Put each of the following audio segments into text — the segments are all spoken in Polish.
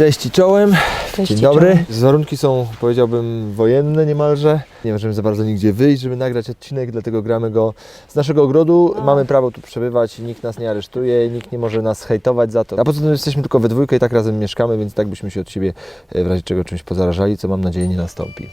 Cześć i czołem. Cześć Dzień dobry. czołem. Warunki są, powiedziałbym, wojenne niemalże. Nie możemy za bardzo nigdzie wyjść, żeby nagrać odcinek, dlatego gramy go z naszego ogrodu. No. Mamy prawo tu przebywać, nikt nas nie aresztuje, nikt nie może nas hejtować za to. A poza tym jesteśmy tylko we dwójkę i tak razem mieszkamy, więc tak byśmy się od siebie e, w razie czego czymś pozarażali, co mam nadzieję nie nastąpi.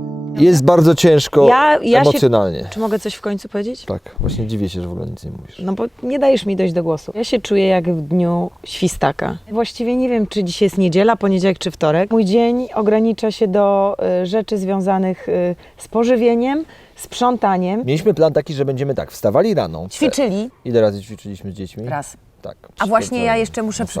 Jest bardzo ciężko Ja, ja się... emocjonalnie. Czy mogę coś w końcu powiedzieć? Tak, właśnie dziwię się, że w ogóle nic nie mówisz. No bo nie dajesz mi dojść do głosu. Ja się czuję jak w dniu świstaka. Właściwie nie wiem, czy dzisiaj jest niedziela, poniedziałek czy wtorek. Mój dzień ogranicza się do y, rzeczy związanych y, z pożywieniem, sprzątaniem. Mieliśmy plan taki, że będziemy tak, wstawali rano. Ćwiczyli Ile razy ćwiczyliśmy z dziećmi? raz. Tak. A właśnie ja jeszcze muszę Masakra.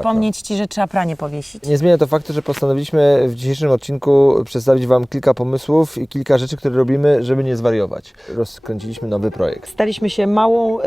przypomnieć Ci, że trzeba pranie powiesić. Nie zmienia to faktu, że postanowiliśmy w dzisiejszym odcinku przedstawić Wam kilka pomysłów i kilka rzeczy, które robimy, żeby nie zwariować. Rozkręciliśmy nowy projekt. Staliśmy się małą, y,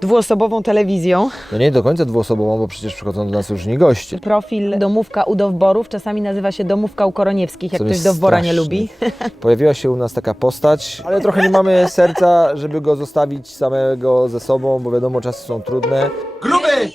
dwuosobową telewizją. No nie do końca dwuosobową, bo przecież przychodzą do nas różni goście. Profil Domówka u Dowborów czasami nazywa się Domówka u Koroniewskich, jak Co ktoś Dowbora nie lubi. Pojawiła się u nas taka postać, ale trochę nie mamy serca, żeby go zostawić samego ze sobą, bo wiadomo, czasy są trudne. Gruby!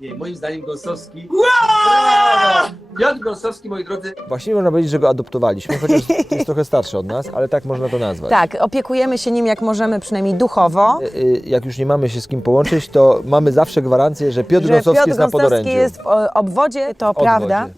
Nie, moim zdaniem Gąsowski. Brawo! Piotr Gąsowski, moi drodzy, Właściwie można powiedzieć, że go adoptowaliśmy, chociaż jest trochę starszy od nas, ale tak można to nazwać. Tak, opiekujemy się nim jak możemy, przynajmniej duchowo. Y, y, Jak już nie mamy się z kim połączyć, to mamy zawsze gwarancję, że Piotr że Gąsowski Piotr jest na Gąsowski podorędziu. jest w o- obwodzie, to Odwodzie. prawda.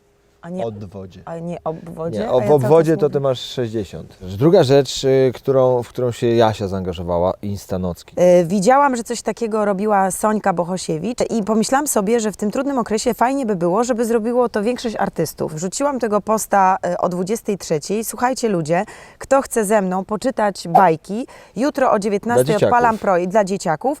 A nie, Odwodzie. a nie obwodzie. Nie, o, ja w cały obwodzie to ty masz 60. Druga rzecz, y, którą, w którą się Jasia zaangażowała, Instanocki. Y, Widziałam, że coś takiego robiła Sońka Bohosiewicz i pomyślałam sobie, że w tym trudnym okresie fajnie by było, żeby zrobiło to większość artystów. Wrzuciłam tego posta y, o 23. Słuchajcie ludzie, kto chce ze mną poczytać bajki, jutro o 19 Dla dzieciaków. odpalam projekt dla dzieciaków,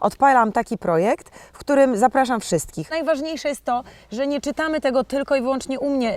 odpalam taki projekt, w którym zapraszam wszystkich. Najważniejsze jest to, że nie czytamy tego tylko i wyłącznie u mnie.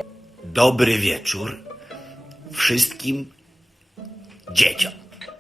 Dobry wieczór wszystkim dzieciom.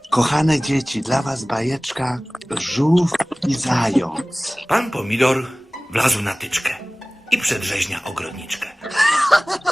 Kochane dzieci, dla was bajeczka Żółw i Zając. Pan pomidor wlazł na tyczkę i przedrzeźnia ogrodniczkę.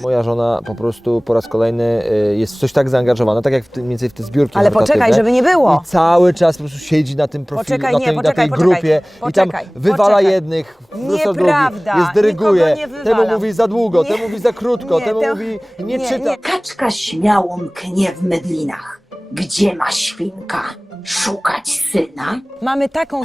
Moja żona po prostu po raz kolejny y, jest w coś tak zaangażowana, tak jak w, tym- mniej więcej w te zbiórki Ale poczekaj, żeby nie było. I cały czas po prostu siedzi na tym profilu, Poczekaj, na nie, tej, na poczekaj, tej poczekaj, grupie i poczekaj, tam wywala poczekaj. jednych, wrzuca drugich, Nieprawda, jest dyryguje, nikogo nie temu wywalam. mówi za długo, Nie. temu mówi za krótko, Nie, temu to- mówi nie, nie, czyta. nie. Kaczka śmiało mknie w mydlinach. Gdzie ma świnka? Szukać syna? Mamy taką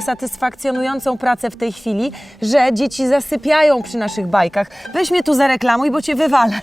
satysfakcjonującą pracę w tej chwili, że dzieci zasypiają przy naszych bajkach. Weź mnie tu zareklamuj, bo cię wywalę.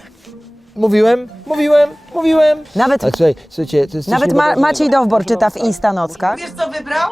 Mówiłem, mówiłem, mówiłem. Nawet, słuchaj, słuchajcie, to jest coś nawet Ma- niewyobrażalnego. Maciej Dowbor czyta w Instanockach. Wiesz co wybrał?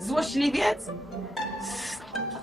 Złośliwiec?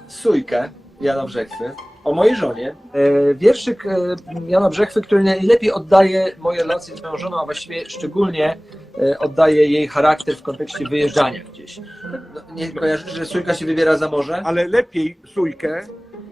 Sójkę Jana Brzechwy o mojej żonie. E, wierszyk e, Jana Brzechwy, który najlepiej oddaje moje relacje z moją żoną, a właściwie szczególnie e, oddaje jej charakter w kontekście wyjeżdżania gdzieś. No, nie kojarzysz, że Sójka się wybiera za morze? ale lepiej sójkę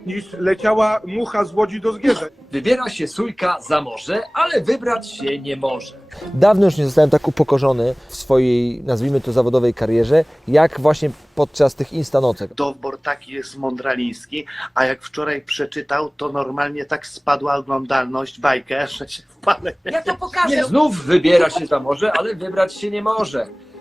niż leciała mucha z Łodzi do Zgierza. Wybiera się Sójka za morze, ale wybrać się nie może. Dawno już nie zostałem tak upokorzony w swojej, nazwijmy to, zawodowej karierze, jak właśnie podczas tych instanocek. Dowbor taki jest mądraliński, a jak wczoraj przeczytał, to normalnie tak spadła oglądalność bajkę, że się wpalę. Ja to pokażę. Nie, znów wybiera się za morze, ale wybrać się nie może.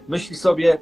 Myśli sobie,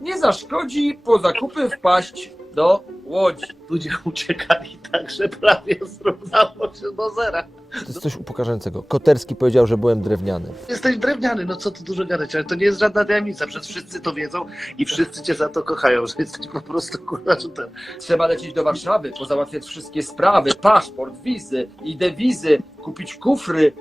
nie zaszkodzi po zakupy wpaść do Łodzi. Ludzie uciekali tak, że prawie zrównało się do zera. To jest coś upokarzającego. Koterski powiedział, że byłem drewniany. Jesteś drewniany, no co tu dużo gadać, ale to nie jest żadna tajemnica, przecież wszyscy to wiedzą i wszyscy cię za to kochają, że jesteś po prostu kurwa, że ten... Trzeba lecieć do Warszawy, pozałatwiać wszystkie sprawy, paszport, wizy i dewizy, kupić kufry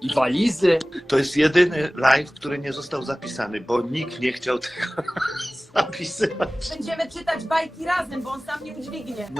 i walizy. To jest jedyny live, który nie został zapisany, bo nikt nie chciał tego zapisywać. Będziemy czytać bajki razem, bo on sam nie udźwignie.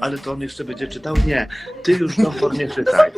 Ale to on jeszcze będzie czytał? Nie, ty już do nie czytaj.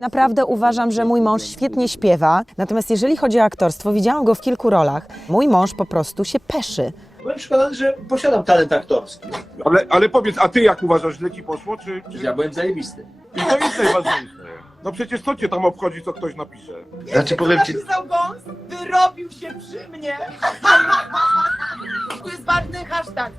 Naprawdę uważam, że mój mąż świetnie śpiewa, natomiast jeżeli chodzi o aktorstwo, widziałam go w kilku rolach. Mój mąż po prostu się peszy. Byłem przekonany, że posiadam talent aktorski. Ale, ale powiedz, a ty jak uważasz, źle ci poszło, czy... Czy... ja byłem zajebisty. I to jest najważniejsze. No przecież co cię tam obchodzi, co ktoś napisze? Znaczy powiem ci, Napisał gąs, wyrobił się przy mnie. Tu jest ważny hashtag.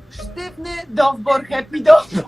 Sztywny dowbor, happy dowbor.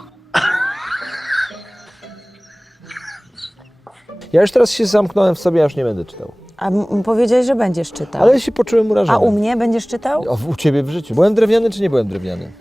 Ja już teraz się zamknąłem w sobie, ja już nie będę czytał. A m- powiedziałeś, że będziesz czytał. Ale się poczułem urażony. A u mnie będziesz czytał? O, u ciebie w życiu. Byłem drewniany czy nie byłem drewniany?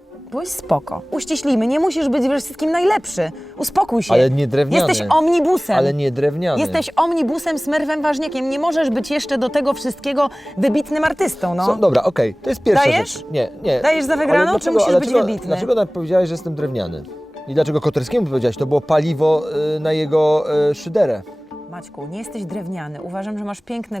Byłeś spoko. Uściślimy, nie musisz być we wszystkim najlepszy. Uspokój się. Ale nie drewniany. Jesteś omnibusem. Ale nie drewniany. Jesteś omnibusem, smerwem, ważniakiem. Nie możesz być jeszcze do tego wszystkiego wybitnym artystą, no. Co? Dobra, okej, to jest pierwsza Dajesz? rzecz. Nie, nie. Dajesz za Ale wygraną, czy musisz ale być dlaczego, wybitny? Dlaczego nawet powiedziałeś, że jestem drewniany? I dlaczego Koterskiemu powiedziałeś? To było paliwo y, na jego y, szyderę. Maćku, nie jesteś drewniany. Uważam, że masz piękny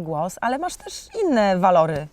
głos, ale masz też inne walory.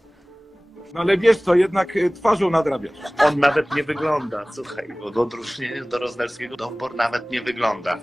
No ale wiesz co, jednak y, twarzą nadrabiasz. On nawet nie wygląda, słuchaj, bo do odróżnienia do Roznerskiego Dąbor nawet nie wygląda.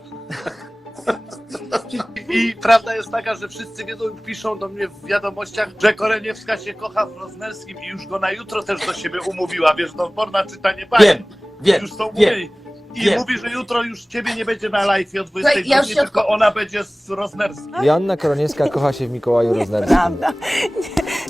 I prawda jest taka, że wszyscy wiedzą, piszą do mnie w wiadomościach, że Koreniewska się kocha w Roznerskim i już go na jutro też do siebie umówiła. Wiesz, Dąborna czytanie bajek. Wiem, wiem, Już są wiem. umówieni. I wiem. mówi, że jutro już ciebie nie będzie na live o 22, Słuchaj, ja już się tylko odko- ona będzie z Roznerskim. Joanna Koroniewska kocha się w Mikołaju Roznerskim. Prawda?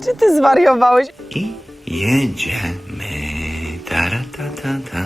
Czy ty zwariowałeś? I jedziemy. Taratatata.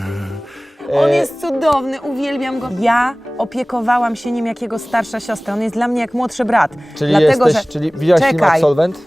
On E, jest cudowny, uwielbiam go. Ja opiekowałam się nim jak jego starsza siostra. On jest dla mnie jak młodszy brat. Czyli Dlatego, jesteś, że... czyli widziałaś film Czekaj. Absolwent?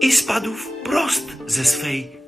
I spadł wprost ze swej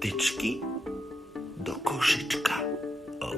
tyczki do koszyczka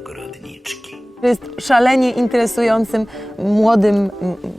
ogrodniczki. jest szalenie interesującym, młodym,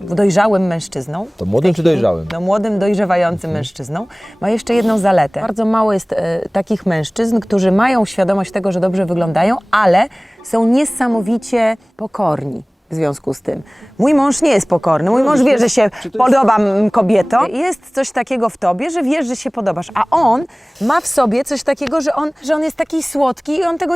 dojrzałym mężczyzną. To młodym czy dojrzałym? No młodym, dojrzewającym mężczyzną. Ma jeszcze jedną zaletę. Bardzo mało jest e, takich mężczyzn, którzy mają świadomość tego, że dobrze wyglądają, ale są niesamowicie pokorni. W związku z tym. Mój mąż nie jest pokorny. Mój mąż wie, że się podobam kobietom. Jest coś takiego w tobie, że wiesz, że się podobasz. A on ma w sobie coś takiego, że on, że on jest taki słodki i on tego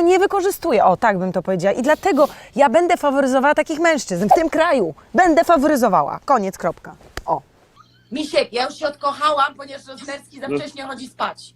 nie wykorzystuje. O, tak bym to powiedziała. I dlatego ja będę faworyzowała takich mężczyzn w tym kraju. Będę faworyzowała. Koniec, kropka. O. Misiek, ja już się odkochałam, ponieważ Roznerski za wcześnie chodzi spać.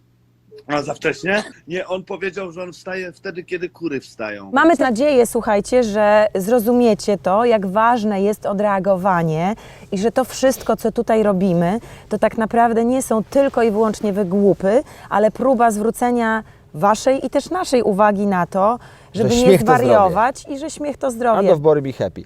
A za wcześnie? Nie, on powiedział, że on wstaje wtedy, kiedy kury wstają. Mamy nadzieję, słuchajcie, że zrozumiecie to, jak ważne jest odreagowanie i że to wszystko, co tutaj robimy, to tak naprawdę nie są tylko i wyłącznie wygłupy, ale próba zwrócenia waszej i też naszej uwagi na to, żeby Że nie śmiech to zwariować i że śmiech to And zdrowie. of Bory be happy.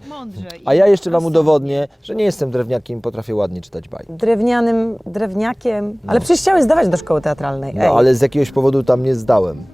A ja jeszcze wam udowodnię, że nie jestem drewniakiem, potrafię ładnie czytać bajki. Drewnianym drewniakiem. Ale przecież chciałeś zdawać do szkoły teatralnej. Ej. No ale z jakiegoś powodu tam nie zdałem.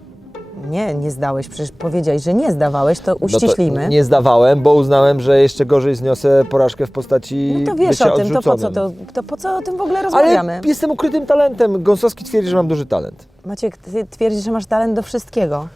Nie, nie zdałeś. Przecież powiedziałeś, że nie zdawałeś, to No to uściślimy. nie zdawałem, bo uznałem, że jeszcze gorzej zniosę porażkę w postaci No to wiesz bycia o tym, to po co, to, to po co o tym w ogóle rozmawiamy? Ale jestem ukrytym talentem. Gąsowski twierdzi, że mam duży talent. Maciek, ty twierdzisz, że masz talent do wszystkiego.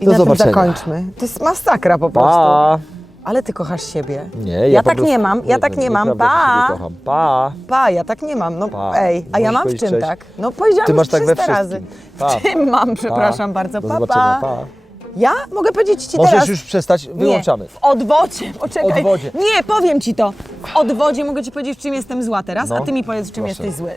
I Do na zobaczenia. tym zakończmy. To jest masakra po prostu. Pa! Ale ty kochasz siebie. Nie, ja, Ja tak prostu- nie mam, ja tak nie mam. Pa! kocham. Pa! Pa, ja tak nie mam. No Pa. ej, a ja mam w czym cześć? tak? No powiedziałam Ty już masz tak we 300 razy. Pa. W czym mam, przepraszam bardzo. Pa, zobaczenia. pa. Pa. Ja mogę powiedzieć ci Możesz teraz. już przestać, wyłączamy. Nie, w odwodzie, poczekaj. Odwodzie. Nie, powiem ci to. W odwodzie mogę ci powiedzieć, w czym jestem zła teraz, No. a ty mi powiedz, w czym Proszę. jesteś zły.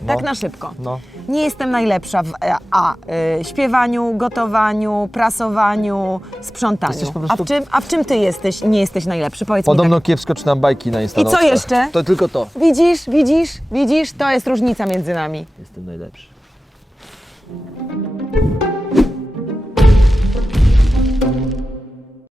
No. Tak na szybko. No. Nie jestem najlepsza w e, a, y, śpiewaniu, gotowaniu, prasowaniu, sprzątaniu. Prostu- a, w czym, a w czym ty jesteś, nie jesteś najlepszy? Powiedz Podobno mi kiepsko czytam bajki na I Instagramie. co jeszcze? To tylko to. tak. Widzisz, widzisz, widzisz, to jest różnica między nami. Jestem najlepszy.